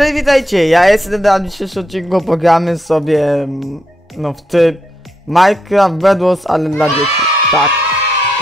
cześć, witajcie, ja jestem na dzisiejszym odcinku, pogramy sobie, mm, no w typ Minecraft Bedwars, ale dla dzieci, tak.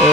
Yy,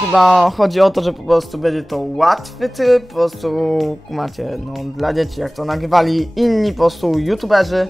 chyba chodzi o to, że po prostu będzie to łatwy typ, po prostu, macie, no dla dzieci, jak to nagrywali inni po prostu youtuberzy,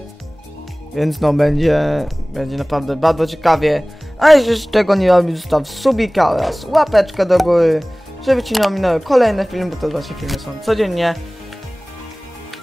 więc no będzie, będzie naprawdę bardzo ciekawie. A jeśli czego nie robić, zostaw subika oraz łapeczkę do góry, żeby ci nie ominęły kolejne filmy, bo te właśnie filmy są codziennie.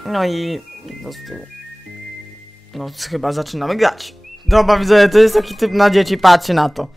No i po prostu, no chyba zaczynamy grać. Dobra widzowie, to jest taki typ na dzieci, patrzcie na to.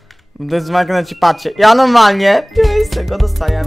To jest w magnecie, patrzcie. Ja normalnie z tego dostaję.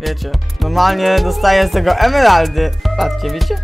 Wiecie, normalnie dostaję z tego emeraldy. Patrzcie, widzicie?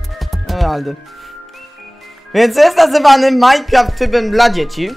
Emeraldy. Więc jest nazywany Minecraft typem dla dzieci.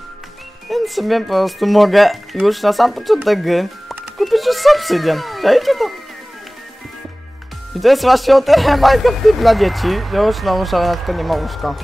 Więc sobie po prostu mogę już na sam początek gry kupić już subsydian. Czajcie to? I to jest właśnie o tym Minecraft dla dzieci. Już na łóżka, na przykład nie ma łóżka.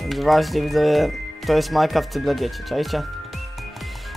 Więc właśnie widzę, to jest Minecraft dla dzieci, czajcie?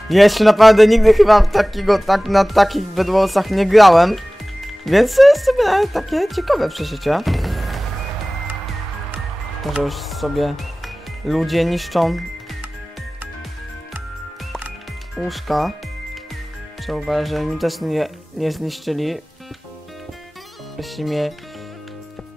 Jeszcze naprawdę nigdy chyba takiego, tak, na takich bedwosach nie grałem. Więc to jest sobie takie ciekawe przeżycie. Może już sobie ludzie niszczą łóżka. Trzeba uważać, że mi też nie, nie zniszczyli. Jeśli mnie...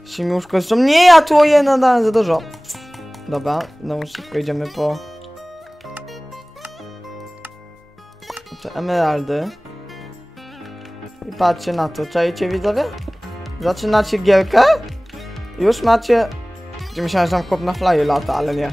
Jeśli mi łóżko. Nie, ja tu je nadałem za dużo. Dobra, no szybko idziemy po... Te emeraldy. I patrzcie na to, czajcie widzowie? Zaczynacie gierkę? Już macie... Gdzie myślałem, że tam chłop na flyu lata, ale nie.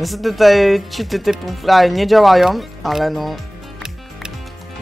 Niestety tutaj cheaty typu fly nie działają, ale no...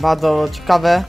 Bardzo ciekawe.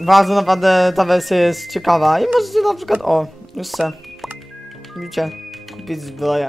Bardzo naprawdę ta wersja jest ciekawa i możecie na przykład, o, już se, widzicie, kupić zbroję.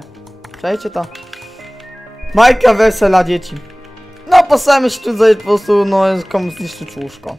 Czajcie to? Majka wersja dla dzieci. No, postaramy się tu po prostu, no, komuś zniszczyć łóżko.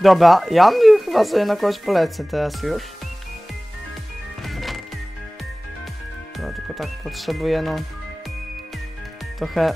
Dobra, ja mi chyba sobie na kogoś polecę teraz już. No, tylko tak potrzebuję, no... Trochę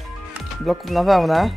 bloków na wełnę.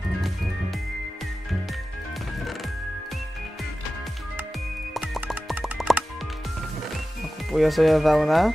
Kupuję sobie wełnę.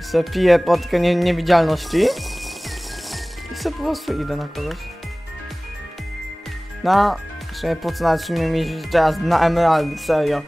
I sobie piję potkę nie niewidzialności. I sobie po prostu idę na kogoś. Na... Sumie po co w sumie mieć teraz na emeraldy, serio.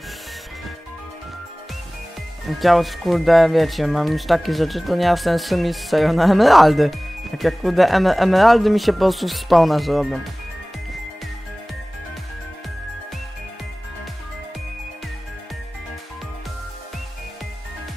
Ja już kurde, wiecie, mam już takie rzeczy, to nie ma sensu mieć serio na emeraldy. Tak jak kurde emer emeraldy mi się po prostu spawna zrobią.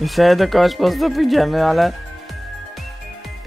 I sobie do kogoś po prostu pójdziemy, ale...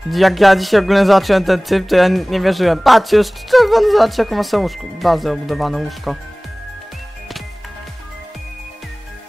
Jak ja dzisiaj ogólnie zobaczyłem ten typ, to ja nie wierzyłem. Patrzcie, już czerwony zobacz jaką ma sobie łóżko, bazę obudowane łóżko.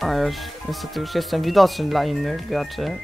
A już, niestety już jestem widoczny dla innych graczy.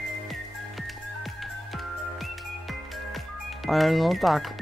Ale no tak.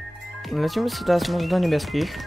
Lecimy sobie teraz może do niebieskich.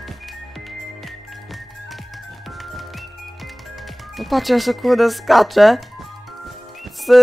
No patrzcie, ja sobie kurde skaczę.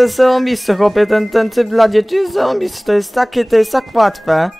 Zarąbisty chłopie, ten, ten typ dla dzieci jest zarąbisty, to jest takie, to jest tak łatwe.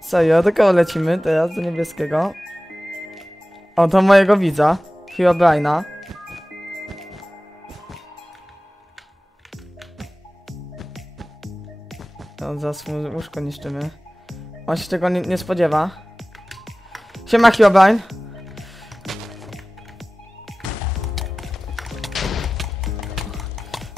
Serio, do kogo lecimy teraz, do niebieskiego? O, do mojego widza, Herobrine'a. To zaraz łóżko niszczymy. On się tego nie, nie spodziewa. Siema Herobrine.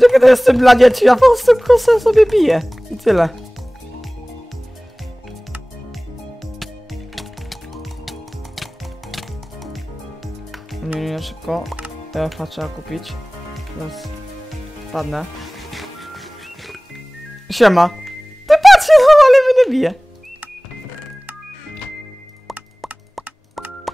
Czekaj, to jestem dla dzieci, ja po prostu kosę sobie biję. I tyle. Nie, nie, nie, szybko. Ja trzeba kupić. Teraz padnę. Siema. Ty patrzcie, no ale mnie nie bije.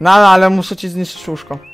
No, ale muszę ci zniszczyć łóżko.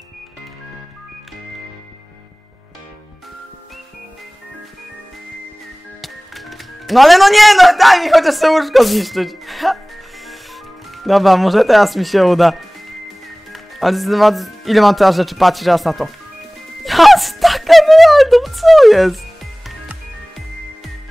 No ale no nie, no daj mi chociaż sobie łóżko zniszczyć. Dobra, może teraz mi się uda. Ale ile mam teraz rzeczy? Patrzcie teraz na to. Ja z tak co jest?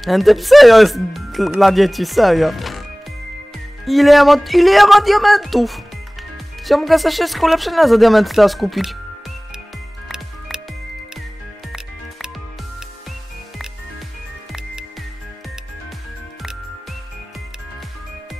Ten typ serio jest dla dzieci, serio. Ile ja mam, ile ja mam diamentów? Ja mogę sobie wszystko lepsze za diamenty teraz kupić.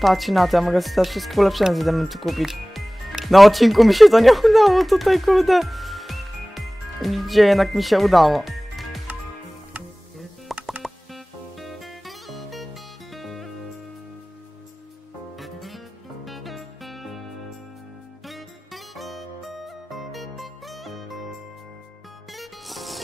Patrzcie na to, ja mogę sobie teraz wszystko ulepszone za diamenty kupić. Na odcinku mi się to nie udało tutaj, kurde. Gdzie jednak mi się udało.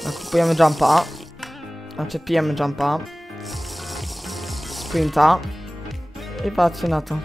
No, kupujemy jumpa. Znaczy pijemy jumpa. Sprinta. I patrzcie na to.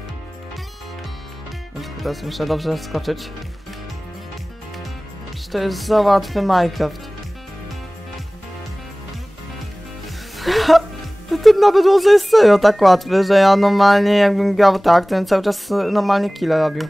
Teraz muszę dobrze skoczyć. Czy to jest za łatwy Minecraft? Ten nawet może jest serio tak łatwy, że ja normalnie jakbym grał tak, to cały czas normalnie killa robił.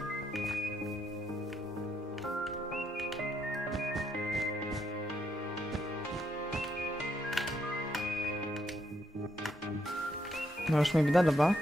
No już mi widać, dobra.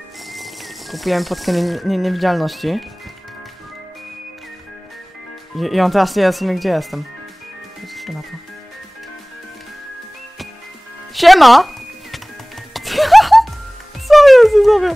Kupiłem podkę nie, nie, niewidzialności. I, I on teraz nie wie w sumie gdzie jestem. Patrzcie na to. Siema! Co jest widzowie?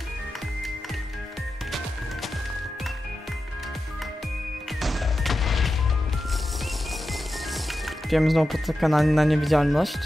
Kupiłem znowu podkę na, na niewidzialność.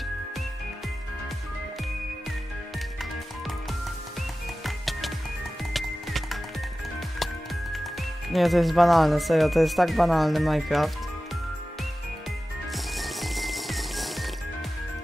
Nie, to jest banalne, serio, to jest tak banalny Minecraft.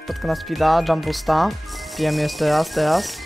Podka na speeda, jump boosta. Pijemy jeszcze raz, teraz.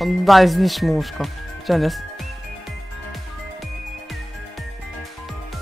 On daj, zniszcz mu łóżko. Gdzie on jest?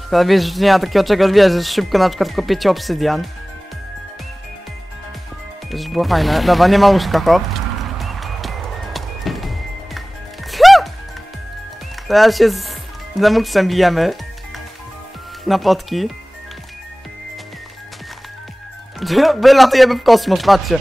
Szkoda, wiesz, że nie ma takiego czegoś, wiesz, że szybko na przykład kopiecie obsydian. Było fajne. Dobra, nie ma łóżka, hop. Teraz się z Demuxem bijemy. Na potki. Wylatujemy w kosmos, patrzcie.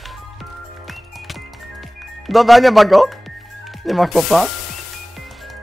Dobra, nie ma go. Nie ma chłopa.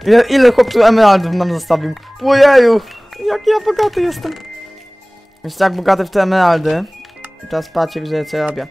Ile, ile chłop tu emeraldów nam zostawił? Ojeju, jaki ja bogaty jestem. Jest tak bogaty w te emeraldy. I Teraz patrzcie, gdzie co robię.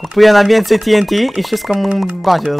Kupuję najwięcej TNT i wszystko mu w bazie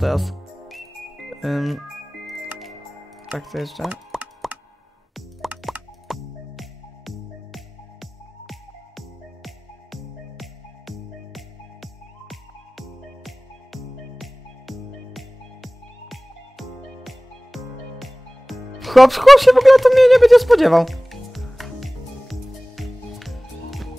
teraz. Ym. Tak, co jeszcze? Chłop, chłop się w ogóle to mnie nie będzie spodziewał.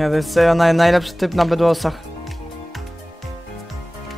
Nie, to jest serio naj, najlepszy typ na bedłosach.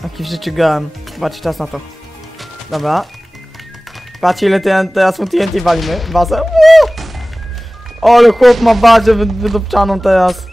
Jaki w życiu grałem. Patrzcie czas na to. Dobra. Patrzcie ile ten, teraz mu TNT walimy. Bazę. Ale chłop ma bazę wy, wydupczaną teraz.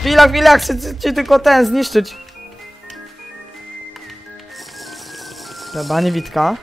Chwila, chwila, chcę ci- tylko ten zniszczyć. Dobra, niewitka.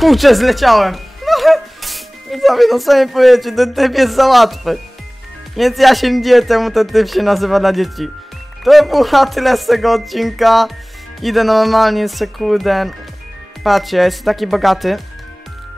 Kurczę, zleciałem. Widzowie, no mi powiecie, ten typ jest za łatwy. Więc ja się nie temu, ten typ się nazywa dla dzieci. To było tyle z tego odcinka. Idę normalnie sekundę. Patrzcie, ja jestem taki bogaty,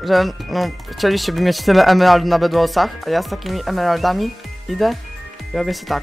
że no, chcieliście by mieć tyle emeraldów na bedwosach, a ja z takimi emeraldami idę i robię sobie tak.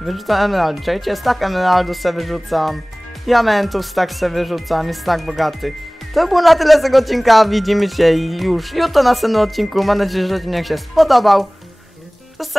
Wyrzucam emerald, czajcie? Stack emeraldów sobie wyrzucam, diamentów stack sobie wyrzucam, jest tak bogaty. To było na tyle z tego odcinka, widzimy się już jutro na następnym odcinku, mam nadzieję, że odcinek się spodobał.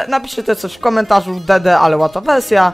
Napiszcie też coś w komentarzu, DD, ale łatwa wersja.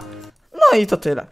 No i to tyle.